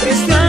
Cristiano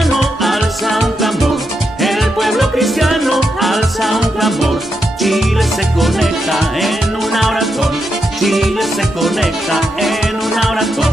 alza un clamor. Chile se conecta en una oración, Chile se conecta en una oración.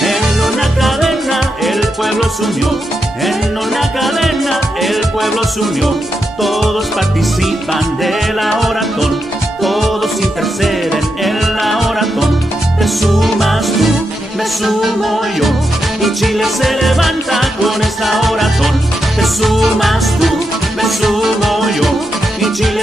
En una cadena el pueblo se unió, en una cadena el pueblo se unió. Todos participan de la oración, todos interceden en la oración. Te sumas tú, me sumo yo, y Chile se levanta con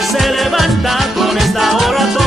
se levanta con esta hora.